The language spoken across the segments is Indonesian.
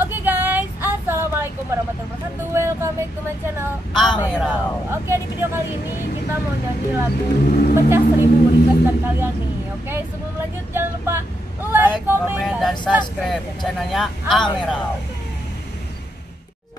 Oke guys, Assalamualaikum warahmatullahi wabarakatuh Welcome back to my channel Amerau. Oke, di video kali ini kita mau nyanyi lagu Pecah Seribu request dari kalian nih Oke, sebelum lanjut jangan lupa like, Like, komen, dan subscribe channelnya Amerau.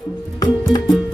Amerau.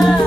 love.